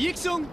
익승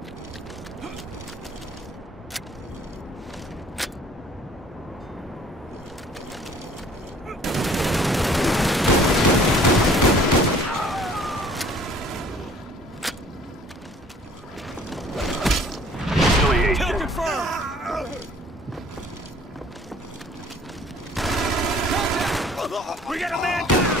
We got a man down!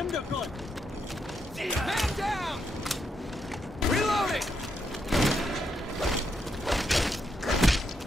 Reloading!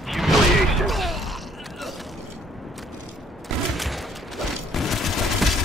Humiliation.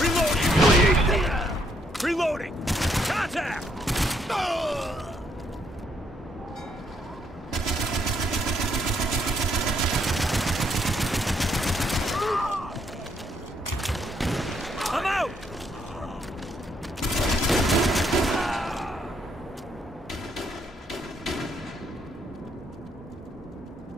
Reloading! Humiliation. Reloading! Contact!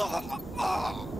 啊啊啊。